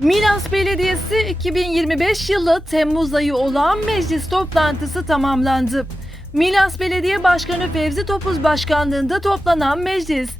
Milas Belediyesi 2025 yılı Temmuz ayı olan meclis toplantısı tamamlandı. Milas Belediye Başkanı Fevzi Topuz başkanlığında toplanan meclis,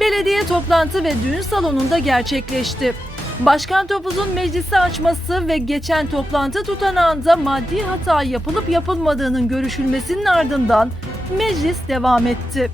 belediye toplantı ve düğün salonunda gerçekleşti. Başkan Topuz'un meclisi açması ve geçen toplantı tutanağında maddi hata yapılıp yapılmadığının görüşülmesinin ardından meclis devam etti.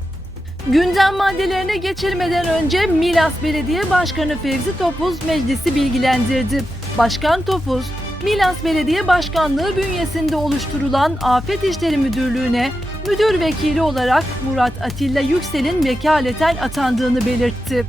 Gündem maddelerine geçilmeden önce Milas Belediye Başkanı Fevzi Topuz meclisi bilgilendirdi. Başkan Topuz, Milas Belediye Başkanlığı bünyesinde oluşturulan Afet İşleri Müdürlüğü'ne müdür vekili olarak Murat Atilla Yüksel'in vekaleten atandığını belirtti.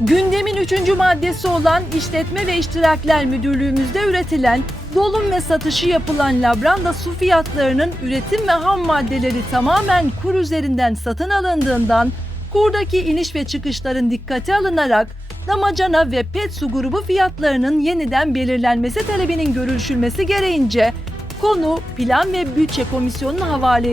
Gündemin üçüncü maddesi olan işletme ve iştirakler müdürlüğümüzde üretilen, dolum ve satışı yapılan labranda su fiyatlarının üretim ve ham maddeleri tamamen kur üzerinden satın alındığından kurdaki iniş ve çıkışların dikkate alınarak damacana ve pet su grubu fiyatlarının yeniden belirlenmesi talebinin görüşülmesi gereğince konu Plan ve Bütçe Komisyonu'na havale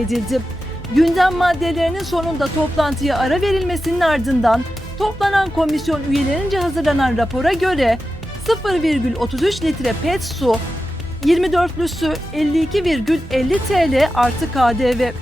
edildi. Gündem maddelerinin sonunda toplantıya ara verilmesinin ardından toplanan komisyon üyelerince hazırlanan rapora göre 0,33 litre pet su 24'lüsü 52,50 TL artı KDV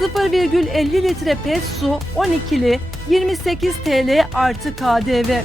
0,50 litre pet su 12'li 28 TL artı KDV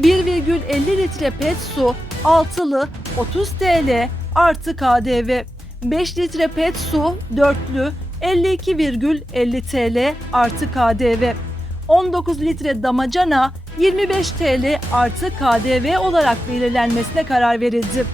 1,50 litre pet su 6'lı 30 TL artı KDV 5 litre pet su 4'lü 52,50 TL artı KDV 19 litre damacana 25 TL artı KDV olarak belirlenmesine karar verildi.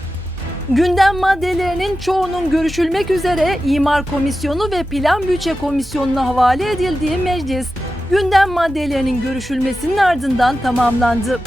Gündem maddelerinin çoğunun görüşülmek üzere İmar Komisyonu ve Plan Bütçe Komisyonu'na havale edildiği meclis, gündem maddelerinin görüşülmesinin ardından tamamlandı.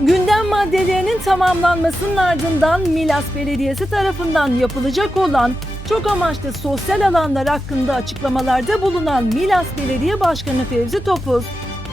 Gündem maddelerinin tamamlanmasının ardından Milas Belediyesi tarafından yapılacak olan çok amaçlı sosyal alanlar hakkında açıklamalarda bulunan Milas Belediye Başkanı Fevzi Topuz,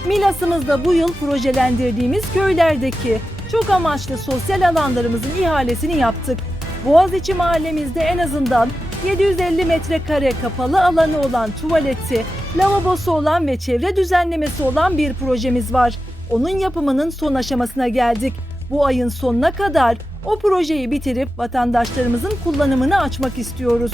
Milas'ımızda bu yıl projelendirdiğimiz köylerdeki çok amaçlı sosyal alanlarımızın ihalesini yaptık. Boğaziçi mahallemizde en azından 750 metrekare kapalı alanı olan tuvaleti, lavabosu olan ve çevre düzenlemesi olan bir projemiz var. Onun yapımının son aşamasına geldik. Bu ayın sonuna kadar o projeyi bitirip vatandaşlarımızın kullanımını açmak istiyoruz.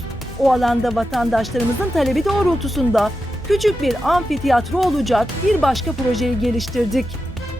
O alanda vatandaşlarımızın talebi doğrultusunda küçük bir amfiteyatro olacak bir başka projeyi geliştirdik.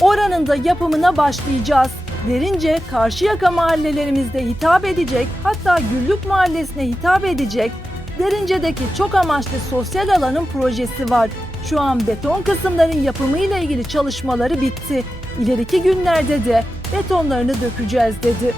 Oranın da yapımına başlayacağız. Derince Karşıyaka mahallelerimizde hitap edecek hatta Güllük Mahallesi'ne hitap edecek Derince'deki çok amaçlı sosyal alanın projesi var. Şu an beton kısımların yapımıyla ilgili çalışmaları bitti. İleriki günlerde de betonlarını dökeceğiz dedi.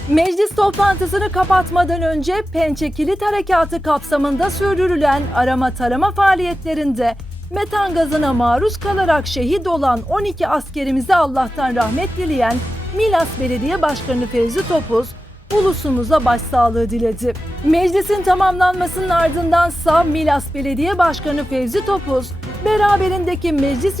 Meclis toplantısını kapatmadan önce Pençe Kilit Harekatı kapsamında sürdürülen arama tarama faaliyetlerinde metan gazına maruz kalarak şehit olan 12 askerimize Allah'tan rahmet dileyen Milas Belediye Başkanı Fevzi Topuz, ulusumuza başsağlığı diledi. Meclisin tamamlanmasının ardındansa Milas Belediye Başkanı Fevzi Topuz, beraberindeki meclis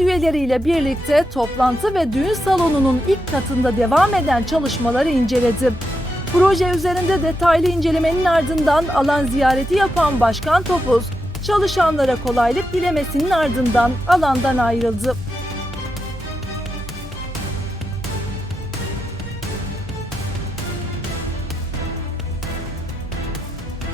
üyeleriyle birlikte toplantı ve düğün salonunun ilk katında devam eden çalışmaları inceledi. Proje üzerinde detaylı incelemenin ardından alan ziyareti yapan Başkan Topuz, çalışanlara kolaylık dilemesinin ardından alandan ayrıldı.